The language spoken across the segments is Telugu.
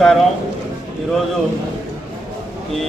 నమస్కారం. ఈరోజు ఈ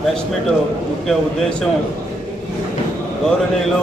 ప్రెస్ మీట్ ముఖ్య ఉద్దేశం గౌరవనీయులు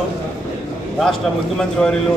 రాష్ట్ర ముఖ్యమంత్రి వర్యులు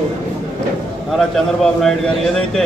నారా చంద్రబాబు నాయుడు గారు ఏదైతే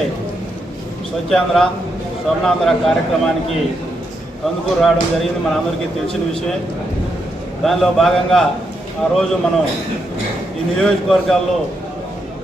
స్వచ్ఛాంధ్ర స్వర్ణాంధ్ర కార్యక్రమానికి కందుకూరు రావడం జరిగింది మన అందరికీ తెలిసిన విషయం దానిలో భాగంగా ఆ రోజు మనం ఈ నియోజకవర్గాల్లో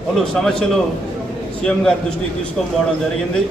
పలు సమస్యలు సీఎం గారి దృష్టికి తీసుకొని పోవడం జరిగింది.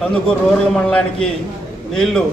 కందుకూరు రూరల్ మండలానికి నీళ్ళు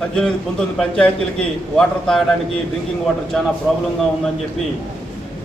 పద్దెనిమిది పంతొమ్మిది పంచాయతీలకి వాటర్ తాగడానికి డ్రింకింగ్ వాటర్ చాలా ప్రాబ్లంగా ఉందని చెప్పి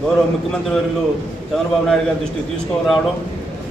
గౌరవ ముఖ్యమంత్రి వర్యులు చంద్రబాబు నాయుడు గారి దృష్టికి తీసుకురావడం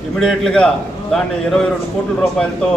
ఇమీడియట్లుగా దాన్ని ఇరవై రెండు కోట్ల రూపాయలతో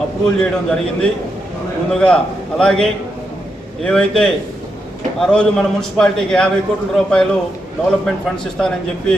అప్రూవల్ చేయడం జరిగింది. ముందుగా అలాగే ఏవైతే ఆ రోజు మన మున్సిపాలిటీకి యాభై కోట్ల రూపాయలు డెవలప్మెంట్ ఫండ్స్ ఇస్తానని చెప్పి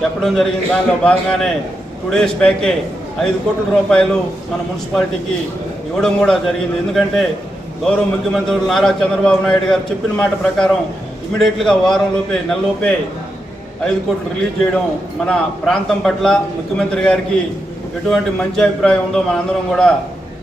చెప్పడం జరిగింది దానిలో భాగంగానే టూ డేస్ బ్యాకే ఐదు కోట్ల రూపాయలు మన మున్సిపాలిటీకి ఇవ్వడం కూడా జరిగింది. ఎందుకంటే గౌరవ ముఖ్యమంత్రి నారా చంద్రబాబు నాయుడు గారు చెప్పిన మాట ప్రకారం ఇమీడియట్గా వారంలోపే నెలలోపే ఐదు కోట్లు రిలీజ్ చేయడం మన ప్రాంతం పట్ల ముఖ్యమంత్రి గారికి ఎటువంటి మంచి అభిప్రాయం ఉందో మనందరం కూడా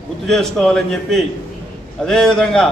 గుర్తు చేసుకోవాలని చెప్పి అదేవిధంగా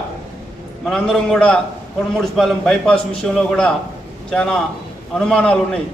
మనందరం కూడా కొండముడిపాలెం బైపాస్ విషయంలో కూడా చాలా అనుమానాలు ఉన్నాయి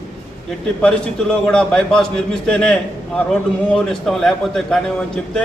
ఎట్టి పరిస్థితుల్లో కూడా బైపాస్ నిర్మిస్తేనే ఆ రోడ్డు మూవ్ అవనిస్తాం లేకపోతే కానివ్వని చెప్తే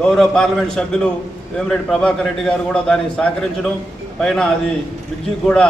గౌరవ పార్లమెంట్ సభ్యులు వేమిరెడ్డి ప్రభాకర్ రెడ్డి గారు కూడా దానికి సహకరించడం పైన అది బ్రిడ్జికి కూడా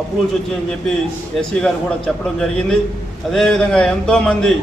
అప్రూవల్స్ వచ్చిందని చెప్పి ఎస్సీ గారు కూడా చెప్పడం జరిగింది. అదేవిధంగా ఎంతోమంది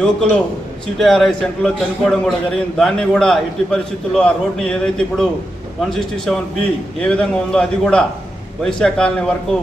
యువకులు సిటీఆర్ఐ సెంటర్లో చనిపోవడం కూడా జరిగింది. దాన్ని కూడా ఎట్టి పరిస్థితుల్లో ఆ రోడ్ని ఏదైతే ఇప్పుడు వన్ సిక్స్టీ సెవెన్ బి ఏ విధంగా ఉందో అది కూడా వైశాఖ కాలనీ వరకు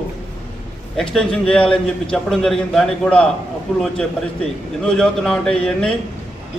ఎక్స్టెన్షన్ చేయాలని చెప్పి చెప్పడం జరిగింది. దానికి కూడా అప్పులు వచ్చే పరిస్థితి. ఎందుకు చెబుతున్నామంటే ఇవన్నీ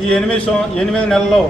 ఈ ఎనిమిది ఎనిమిది నెలల్లో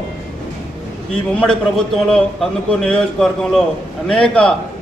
ఈ ఉమ్మడి ప్రభుత్వంలో కందుకూరు నియోజకవర్గంలో అనేక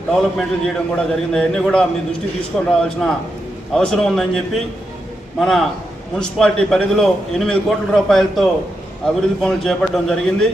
డెవలప్మెంట్లు చేయడం కూడా జరిగింది. అవన్నీ కూడా మీ దృష్టికి తీసుకొని రావాల్సిన అవసరం ఉందని చెప్పి మన మున్సిపాలిటీ పరిధిలో ఎనిమిది కోట్ల రూపాయలతో అభివృద్ధి పనులు చేపట్టడం జరిగింది.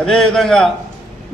అదేవిధంగా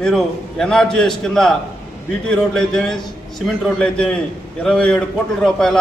మీరు ఎన్ఆర్జీఎస్ కింద బీటీ రోడ్లు అయితే సిమెంట్ రోడ్లు అయితే ఇరవై ఏడు కోట్ల రూపాయల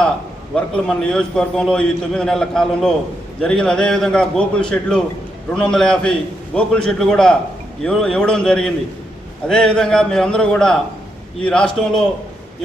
వర్కులు మన నియోజకవర్గంలో ఈ తొమ్మిది నెలల కాలంలో జరిగింది. అదేవిధంగా గోకుల్ షెడ్లు రెండు వందల యాభై గోకుల్ షెడ్లు కూడా ఇవ్వడం జరిగింది. అదేవిధంగా మీరందరూ కూడా ఈ రాష్ట్రంలో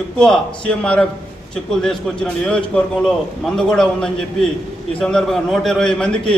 ఎక్కువ సీఎంఆర్ఎఫ్ చెక్కులు తీసుకొచ్చిన నియోజకవర్గంలో మందు కూడా ఉందని చెప్పి ఈ సందర్భంగా నూట ఇరవై మందికి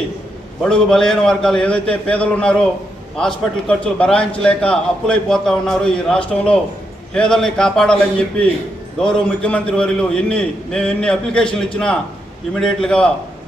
బడుగు బలహీన వర్గాలు ఏదైతే పేదలు ఉన్నారో హాస్పిటల్ ఖర్చులు భరాయించలేక అప్పులైపోతూ ఉన్నారు ఈ రాష్ట్రంలో. పేదల్ని కాపాడాలని చెప్పి గౌరవ ముఖ్యమంత్రి వర్యులు ఎన్ని మేము ఎన్ని అప్లికేషన్లు ఇచ్చినా ఇమీడియట్లుగా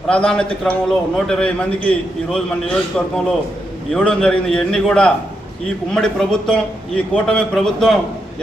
ప్రాధాన్యత క్రమంలో నూట ఇరవై మందికి ఈరోజు మన నియోజకవర్గంలో ఇవ్వడం జరిగింది. ఇవన్నీ కూడా ఈ ఉమ్మడి ప్రభుత్వం ఈ కూటమి ప్రభుత్వం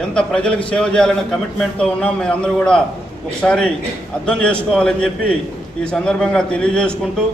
ఎంత ప్రజలకు సేవ చేయాలనే కమిట్మెంట్తో ఉన్నాం. మేము అందరూ కూడా ఒకసారి అర్థం చేసుకోవాలని చెప్పి ఈ సందర్భంగా తెలియజేసుకుంటూ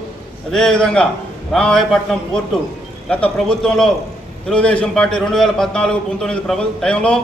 అదేవిధంగా రామాయపట్నం పోర్టు గత ప్రభుత్వంలో తెలుగుదేశం పార్టీ రెండు వేల పద్నాలుగు పంతొమ్మిది ప్రభు టైంలో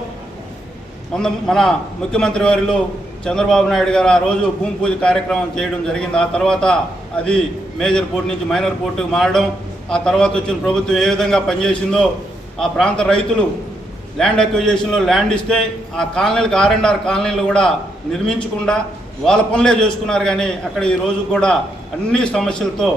మన మన ముఖ్యమంత్రి వారిలో చంద్రబాబు నాయుడు గారు ఆ రోజు భూమి పూజ కార్యక్రమం చేయడం జరిగింది. ఆ తర్వాత అది మేజర్ పోర్ట్ నుంచి మైనర్ పోర్టుకు మారడం ఆ తర్వాత వచ్చిన ప్రభుత్వం ఏ విధంగా పనిచేసిందో ఆ ప్రాంత రైతులు ల్యాండ్ అక్విజేషన్లో ల్యాండ్ ఇస్తే ఆ కాలనీలకు ఆర్ అండ్ ఆర్ కాలనీలు కూడా నిర్మించకుండా వాళ్ళ పనులే చేసుకున్నారు. కానీ అక్కడ ఈ రోజు కూడా అన్ని సమస్యలతో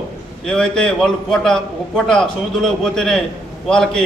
ఏవైతే వాళ్ళు పూట ఒక పూట సముద్రంలోకి పోతేనే వాళ్ళకి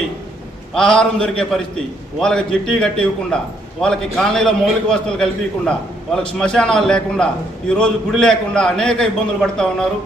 ఆహారం దొరికే పరిస్థితి. వాళ్ళకి జట్టి కట్టి ఇవ్వకుండా వాళ్ళకి కాలనీలో మౌలిక వస్తువులు కల్పించకుండా వాళ్ళకి శ్మశానాలు లేకుండా ఈరోజు గుడి లేకుండా అనేక ఇబ్బందులు పడుతూ ఉన్నారు.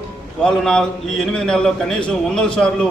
వాళ్ళు నా ఈ ఎనిమిది నెలల్లో కనీసం వందల సార్లు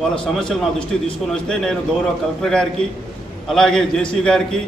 వాళ్ళ సమస్యలు నా దృష్టికి తీసుకొని వస్తే నేను గౌరవ కలెక్టర్ గారికి అలాగే జేసీ గారికి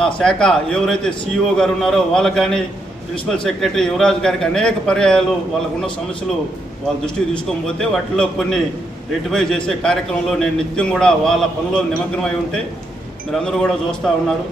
ఆ శాఖ ఎవరైతే సీఈఓ గారు ఉన్నారో వాళ్ళకి కానీ ప్రిన్సిపల్ సెక్రటరీ యువరాజ్ గారికి అనేక పర్యాయాలు వాళ్ళకున్న సమస్యలు వాళ్ళ దృష్టికి తీసుకొని పోతే వాటిలో కొన్ని రెటిఫై చేసే కార్యక్రమంలో నేను నిత్యం కూడా వాళ్ళ పనిలో నిమగ్నమై ఉంటే మీరందరూ కూడా చూస్తూ ఉన్నారు.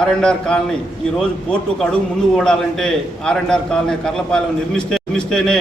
ఆర్ అండ్ ఆర్ కాలనీ ఈరోజు పోర్టుకు అడుగు ముందు ఓడాలంటే R and R colony Karlapalem నిర్మిస్తే నిర్మిస్తేనే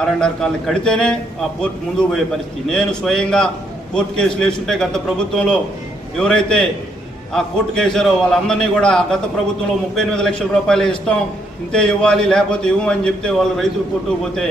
ఆర్ అండ్ ఆర్ కాలనీ కడితేనే ఆ పోర్టు ముందుకు పోయే పరిస్థితి. నేను స్వయంగా కోర్టు కేసులు వేసుంటే గత ప్రభుత్వంలో ఎవరైతే ఆ కోర్టు కేసారో వాళ్ళందరినీ కూడా గత ప్రభుత్వంలో ముప్పై ఎనిమిది లక్షల రూపాయలు ఇస్తాం ఇంతే ఇవ్వాలి లేకపోతే ఇవ్వమని చెప్తే వాళ్ళు రైతులు కొట్టుకుపోతే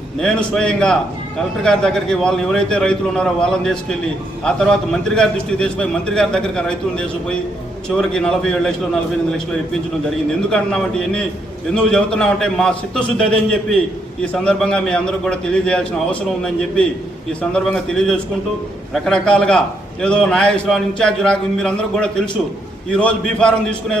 నేను స్వయంగా కలెక్టర్ గారి దగ్గరికి వాళ్ళని ఎవరైతే రైతులు ఉన్నారో వాళ్ళని తీసుకెళ్ళి ఆ తర్వాత మంత్రి గారి దృష్టికి తీసుకుపోయి మంత్రి గారి దగ్గరికి రైతులను తీసుకుపోయి చివరికి నలభై ఏడు లక్షలు నలభై ఎనిమిది లక్షలు ఇప్పించడం జరిగింది. ఎందుకంటున్నామంటే ఎన్ని ఎందుకు చెబుతున్నామంటే మా చిత్తశుద్ధి అదే అని చెప్పి ఈ సందర్భంగా మీ అందరూ కూడా తెలియజేయాల్సిన అవసరం ఉందని చెప్పి ఈ సందర్భంగా తెలియజేసుకుంటూ రకరకాలుగా ఏదో నాగేశ్వరరావు ఇన్ఛార్జ్ రాక మీరందరూ కూడా తెలుసు. ఈ రోజు బీ ఫారం తీసుకునే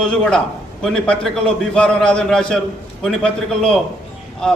రోజు కూడా కొన్ని పత్రికల్లో బీ ఫారం రాదని రాశారు. కొన్ని పత్రికల్లో ఆ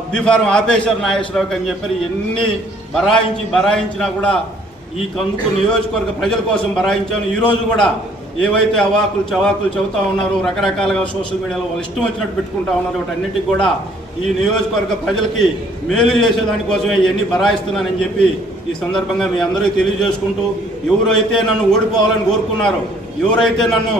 ఆపేశారు నాగేశ్వరరావుకి అని చెప్పి ఎన్ని బరాయించి బరాయించినా కూడా ఈ కందుకు నియోజకవర్గ ప్రజల కోసం బరాయించాను. ఈరోజు కూడా ఏవైతే అవాకులు చవాకులు చెబుతా ఉన్నారో రకరకాలుగా సోషల్ మీడియాలో వాళ్ళు ఇష్టం వచ్చినట్టు పెట్టుకుంటా ఉన్నారు వాటన్నిటికి కూడా ఈ నియోజకవర్గ ప్రజలకి మేలు చేసేదానికోసమే ఇవన్నీ బరాయిస్తున్నానని చెప్పి ఈ సందర్భంగా మీ అందరికీ తెలియజేసుకుంటూ ఎవరైతే నన్ను ఓడిపోవాలని కోరుకున్నారో ఎవరైతే నన్ను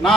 నా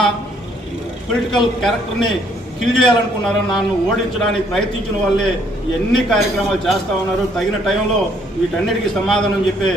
పొలిటికల్ క్యారెక్టర్ని కిల్ చేయాలనుకున్నారో నన్ను ఓడించడానికి ప్రయత్నించిన వాళ్ళే ఎన్ని కార్యక్రమాలు చేస్తూ ఉన్నారు తగిన టైంలో వీటన్నిటికీ సమాధానం చెప్పే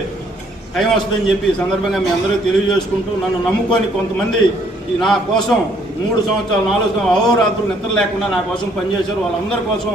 టైం వస్తుందని చెప్పి ఈ సందర్భంగా మీ అందరూ తెలియజేసుకుంటూ నన్ను నమ్ముకొని కొంతమంది ఈ నా కోసం మూడు సంవత్సరాలు నాలుగు సంవత్సరాలు అహోరాత్రులు నిద్ర లేకుండా నా కోసం పనిచేశారు. వాళ్ళందరి కోసం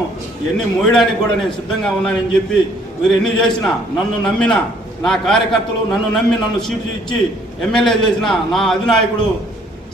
ఎన్ని మోయడానికి కూడా నేను సిద్ధంగా ఉన్నానని చెప్పి మీరు ఎన్ని చేసినా నన్ను నమ్మిన నా కార్యకర్తలు నన్ను నమ్మి నన్ను సీటు ఇచ్చి ఎమ్మెల్యే చేసిన నా అధినాయకుడు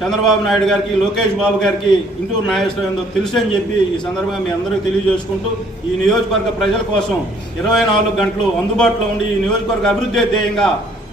చంద్రబాబు నాయుడు గారికి లోకేష్ బాబు గారికి ఇంటూరు నాగేశ్వరం ఏందో తెలుసు అని చెప్పి ఈ సందర్భంగా మీ అందరూ తెలియజేసుకుంటూ ఈ నియోజకవర్గ ప్రజల కోసం ఇరవై నాలుగు గంటలు అందుబాటులో ఉండి ఈ నియోజకవర్గ అభివృద్ధి ధ్యేయంగా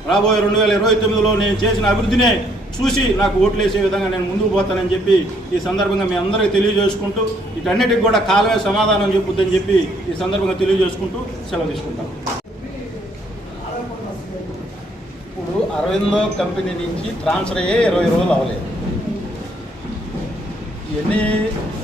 రాబోయే రెండు వేల ఇరవై తొమ్మిదిలో నేను చేసిన అభివృద్ధినే చూసి నాకు ఓట్లు వేసే విధంగా నేను ముందుకు పోతానని చెప్పి ఈ సందర్భంగా మీ అందరికీ తెలియజేసుకుంటూ వీటన్నిటికి కూడా కాలమే సమాధానం చెప్పుద్దని చెప్పి ఈ సందర్భంగా తెలియజేసుకుంటూ సెలవు తీసుకుంటాం. ఇప్పుడు అరవిందో కంపెనీ నుంచి ట్రాన్స్ఫర్ అయ్యే ఇరవై రోజులు అవ్వలేదు. ఇవన్నీ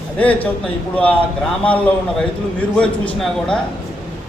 అదే చెబుతున్నా ఇప్పుడు ఆ గ్రామాల్లో ఉన్న రైతులు మీరు పోయి చూసినా కూడా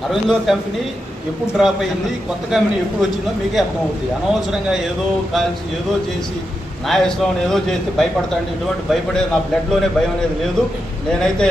అరవిందో కంపెనీ ఎప్పుడు డ్రాప్ అయింది కొత్త కంపెనీ ఎప్పుడు వచ్చిందో మీకే అర్థమవుతుంది అనవసరంగా ఏదో కాల్చి ఏదో చేసి నా ఇష్టం ఏదో చేస్తే భయపడతాండి ఇటువంటి భయపడే నా బ్లడ్లోనే భయం అనేది లేదు. నేనైతే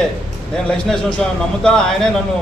నేను లక్ష్మీనరసింహ స్వామి నమ్ముతా ఆయనే నన్ను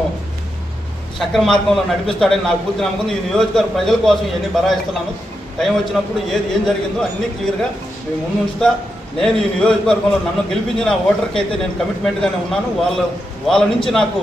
చక్ర మార్గంలో నడిపిస్తాడని నాకు పూర్తి నమ్మకం. ఈ నియోజకవర్గ ప్రజల కోసం ఇవన్నీ బరాయిస్తున్నాను. టైం వచ్చినప్పుడు ఏది ఏం జరిగిందో అన్నీ క్లియర్గా మేము ముందు ఉంచుతా. నేను ఈ నియోజకవర్గంలో నన్ను గెలిపించిన ఓటర్కి అయితే నేను కమిట్మెంట్గానే ఉన్నాను. వాళ్ళ వాళ్ళ నుంచి నాకు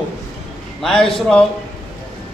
నాగేశ్వరరావు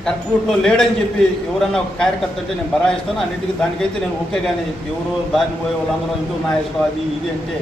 కరెక్ట్ లేడని చెప్పి ఎవరన్నా ఒక కార్యకర్త అంటే నేను బరాయిస్తాను అన్నిటికీ దానికైతే నేను ఓకే కానీ ఎవరు దారిని పోయే వాళ్ళందరూ ఇంటూ నాయసుకో అది ఇది అంటే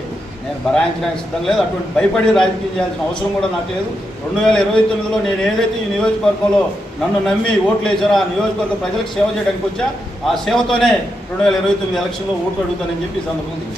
నేను బరాయించడానికి సిద్ధం లేదు. అటువంటి భయపడి రాజకీయం చేయాల్సిన అవసరం కూడా నాకు లేదు. రెండు వేల ఇరవై తొమ్మిదిలో నేను ఏదైతే ఈ నియోజకవర్గంలో నన్ను నమ్మి ఓట్లు వేసారో ఆ నియోజకవర్గ ప్రజలకు సేవ చేయడానికి వచ్చా ఆ సేవతోనే రెండు వేల ఇరవై తొమ్మిది ఎలక్షన్లో ఓట్లు అడుగుతానని చెప్పి సందర్భంగా